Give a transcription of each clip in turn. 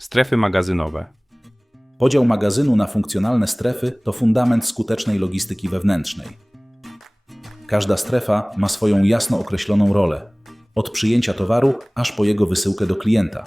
Strefy magazynowe. Podział magazynu na funkcjonalne strefy to fundament skutecznej logistyki wewnętrznej. Każda strefa ma swoją jasno określoną rolę, od przyjęcia towaru aż po jego wysyłkę do klienta.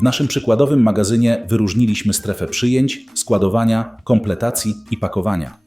W naszym przykładowym magazynie wyróżniliśmy strefę przyjęć, składowania, kompletacji i pakowania.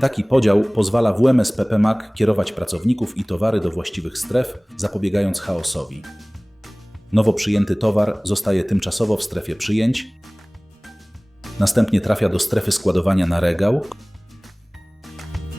Taki podział pozwala WMS PP Mac kierować pracowników i towary do właściwych stref, zapobiegając chaosowi. Nowo przyjęty towar zostaje tymczasowo w strefie przyjęć, następnie trafia do strefy składowania na regał.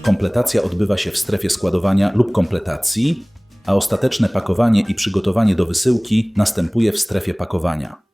Kompletacja odbywa się w strefie składowania lub kompletacji, a ostateczne pakowanie i przygotowanie do wysyłki następuje w strefie pakowania.